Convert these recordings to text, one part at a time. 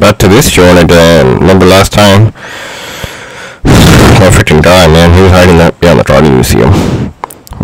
Back to this joint again. Remember last time? My freaking guy, man, he was hiding that behind the see him.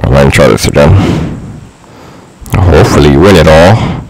I'm gonna try this again. Hopefully win it all.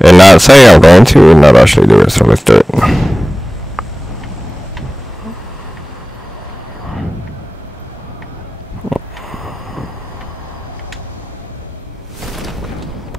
And not say I'm going to, and not actually do it, so let's do it.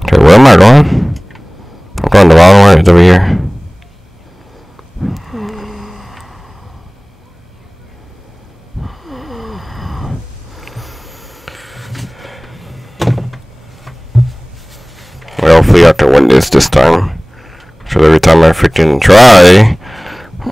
Okay, where am I going? I'm going the wrong way. It's over here. Well, hopefully I can win this this time. So every time I freaking try,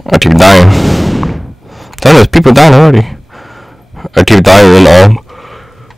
I keep dying. Damn, there's people dying already. I keep dying and um,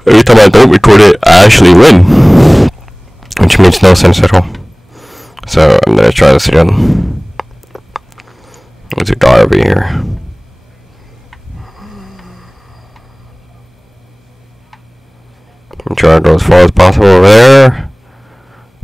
every time I don't record it, I actually win. Which makes no sense at all. So I'm gonna try this again. There's a guy over here. I'm trying to go as far as possible over there.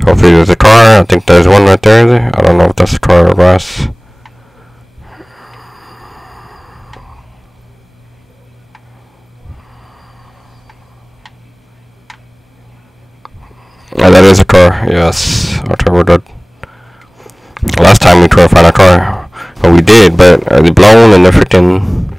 Hopefully there's a car. I think there's one right there. I don't know if that's a car or grass. Oh, that is a car. Yes. Okay, we're good. Last time we tried to find a car. Well, we did, but uh, they blown and the freaking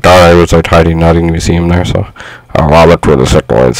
guy was like hiding. I didn't even see him there, so I'll, I'll look where the second one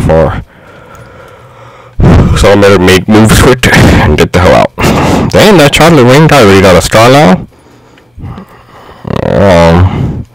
far. So I better make moves quick and get the hell out. Damn, that Charlie Wayne guy really got a scar now. Um,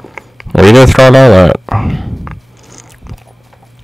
we did scar now that.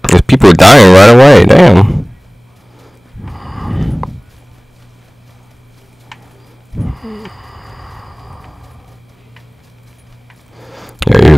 There's people dying right away. Damn.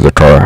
The car.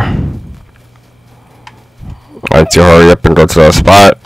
I Let's hurry up and go to that spot.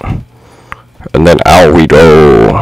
And then out we go.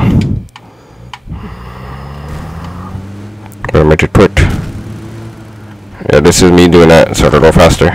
Better make it quick. Yeah, this is me doing that, so it'll go faster.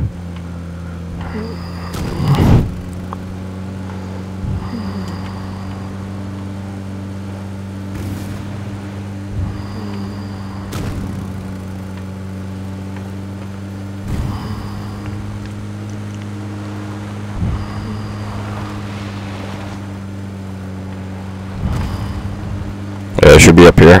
Yeah, it should be up here.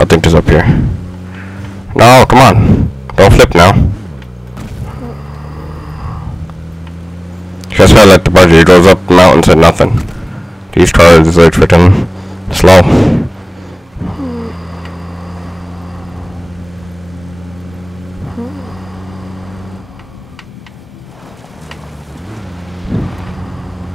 I think it's up here. No, come on. Don't flip now. Just felt like the budget goes up the mountain to nothing. These cars like freaking slow.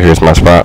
Here's my spot.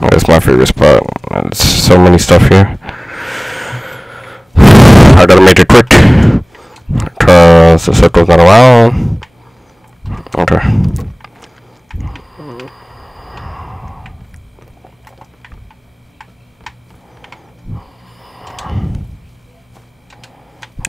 That's my favorite spot. There's so many stuff here. I gotta make it quick. Cause the circle's not around. Okay.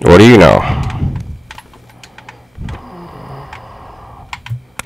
What do you know?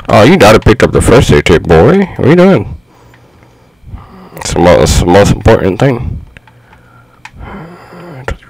Oh, you gotta pick up the first aid kit, boy. What are you doing? It's the most, most important thing.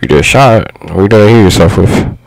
You get shot. What are you gonna heal yourself with?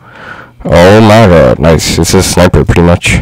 Oh my god, nice. It's a sniper, pretty much.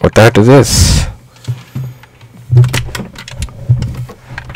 What the heck is this?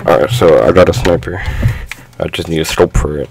Alright, so I got a sniper. I just need a scope for it.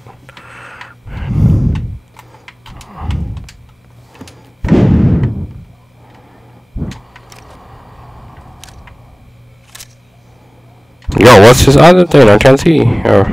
Yo, what's this other thing? I can't see. Oh.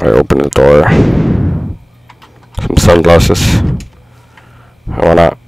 I open the door. Some sunglasses. Why not?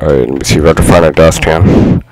Alright, let me see if I can find a dust can.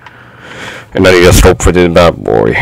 And I need a scope for this bad boy.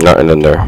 Nothing in there.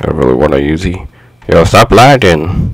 I really want to use it. Yo, stop lagging.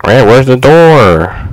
Man, where's the door?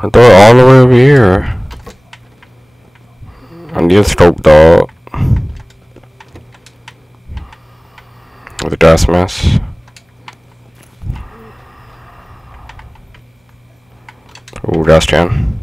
The door all the way over here. I need a scope dog. With a gas mask. Ooh, gas can.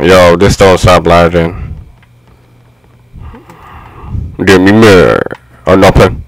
Yo, this don't stop lagging. Me more. Oh, nothing.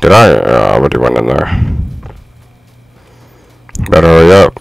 Did I? Uh, I already went in there. Better hurry up.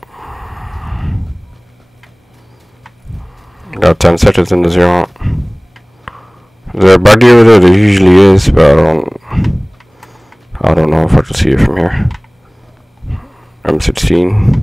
Got 10 seconds in the zero. Is there a buggy over there? There usually is, but I don't... I don't know if I can see it from here. M16.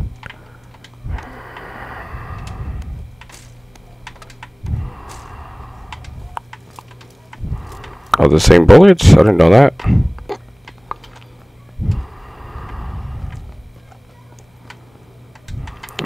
Oh, the same bullets? I didn't know that.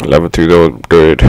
Level 2 though, good.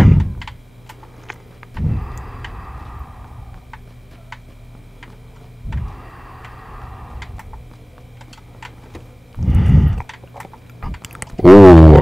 Ooh, a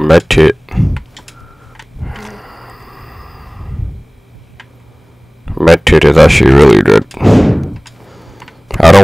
actually really good.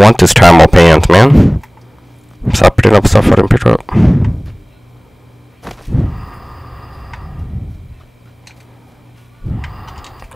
Want this thermal pants, man. Stop putting up stuff I didn't pick up.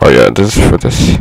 Oh yeah, this is for this.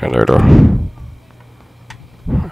And there. I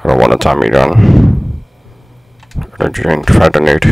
don't want a Tommy gun. I drink, try to need.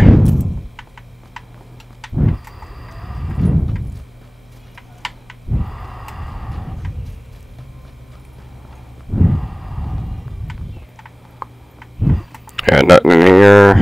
Yeah, nothing in here.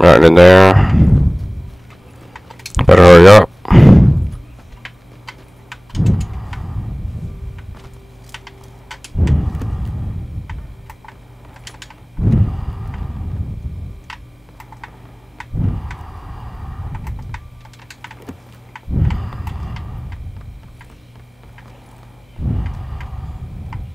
Nothing in there. Better hurry up.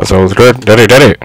That sounds good. Did it, did it.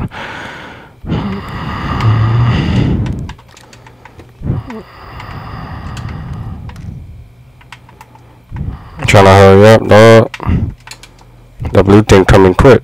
Trying to hurry up, dog. The blue thing coming quick.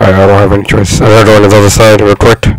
Alright, I don't have any choice. I gotta go on the other side real quick.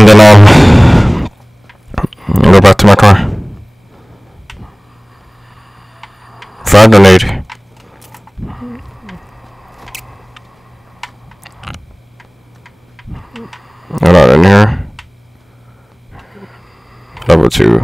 And then I'll go back to my car. Fire grenade. They're not in here. Level two.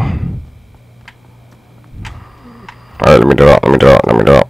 Alright, let me do it let me do it let me do it out.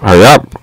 Hurry up!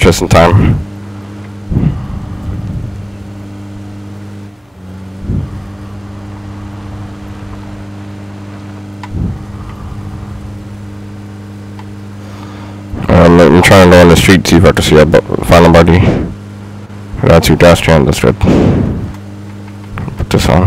Just in time. I'm trying to go on the street see if I can see a find a buggy. That's your can. That's good. Put this on.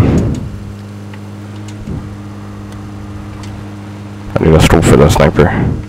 I need a scope for the sniper.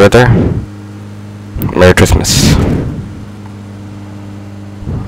Right there. Merry Christmas.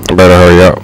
I better hurry up.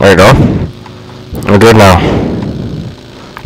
There you go. We're good now.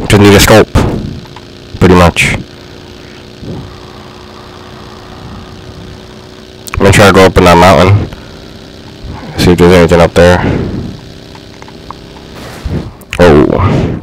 Just need a scope. Pretty much. I'm gonna try to go up in that mountain. See if there's anything up there. Oh.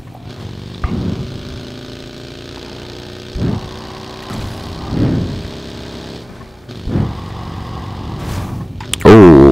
Ooh.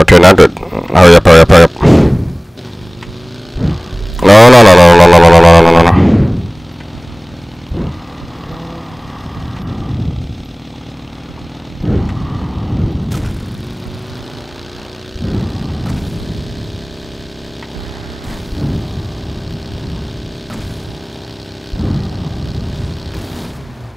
Okay, not good. Hurry up, hurry up, hurry up.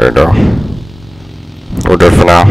There you go. We're good for now.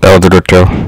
That was a good kill.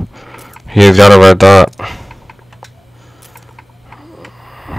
He's got over that.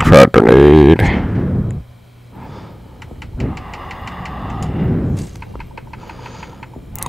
Frag grenade.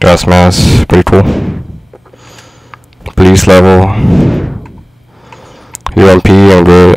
Gas mask, pretty cool. Police level. UMP, I'm good.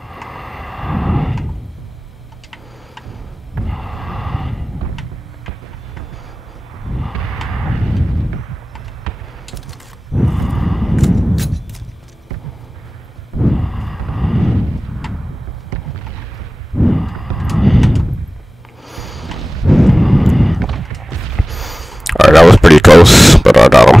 Alright, that was pretty close, but I got him.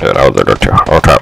Yeah, that was a good kill. Okay.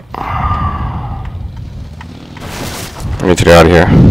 I need to get out of here.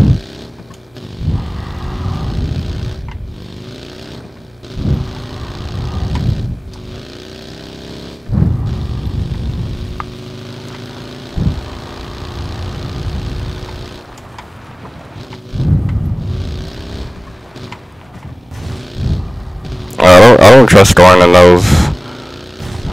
I don't, trust going in those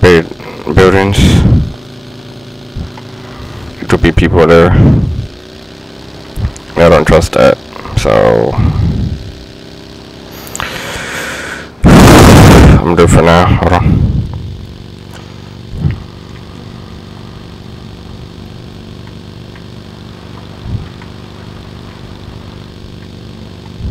big buildings. There could be people there. I don't trust that, so I'm good for now. Hold on.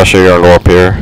I'm actually gonna go up here.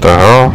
The hell?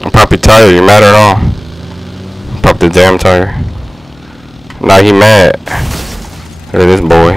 I'm probably tired, you mad at all? Damn tire. Now he mad. Look at this boy.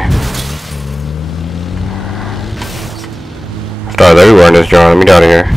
Stars everywhere in this joint. Let me get out of here.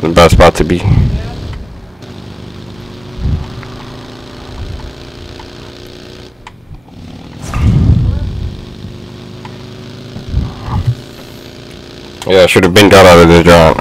The best spot to be. Yeah, I should have been got out of this joint.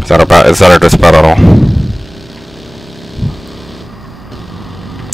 It's not a good spot at all.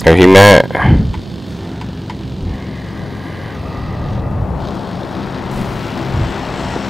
Are he mad?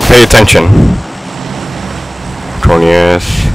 Pay attention. Cornelius.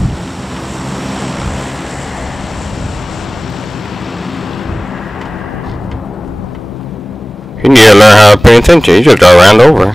You need to learn how to pay attention. You just got ran over.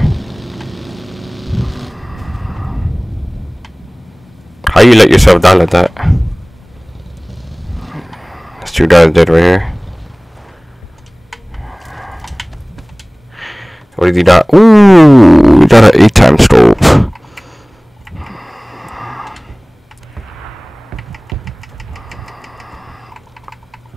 How you let yourself down like that? Two guys dead right here. What did he die? Ooh, we got an eight time scope.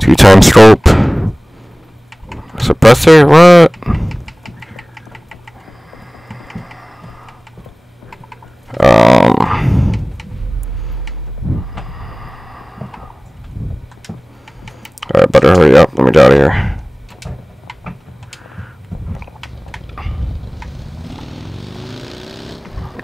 Two time scope. Suppressor? What? Um. Alright, better hurry up. Let me get out of here.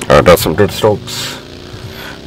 Alright, that's some good strokes.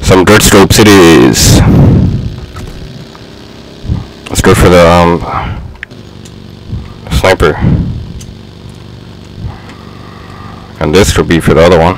Some good strokes it is. Let's go for the, um, sniper. And this could be for the other one.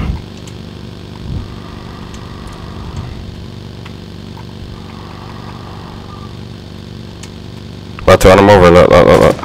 About to run him over, look, look, look, look.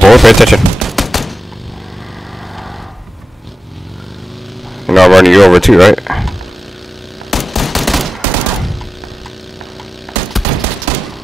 Boy, pay attention. Know you over too, right?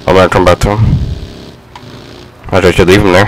I'm gonna come back to him. I just should leave him there.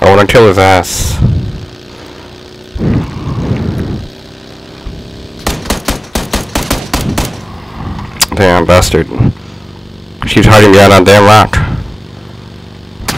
I wanna kill his ass. Damn bastard. She's hiding behind that damn rock.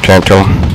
Can't kill him.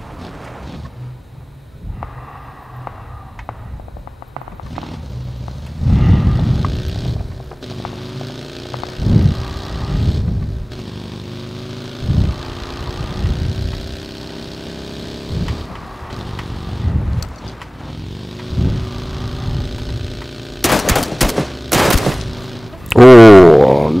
Ooh,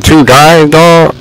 dog.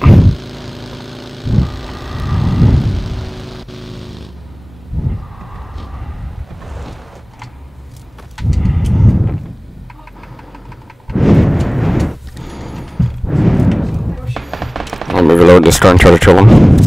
Let me reload this gun try to kill him.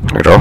There we go.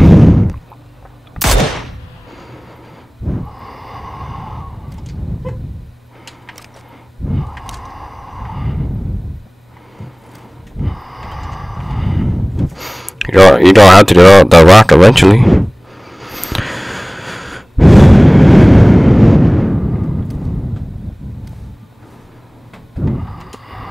You don't, you don't have to all the rock eventually.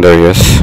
There he is.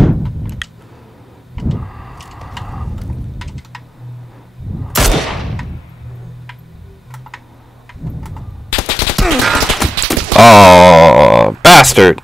Oh, bastard.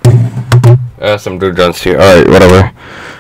Guns here. Alright, whatever.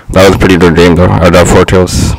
That was a pretty good game though. I got four kills.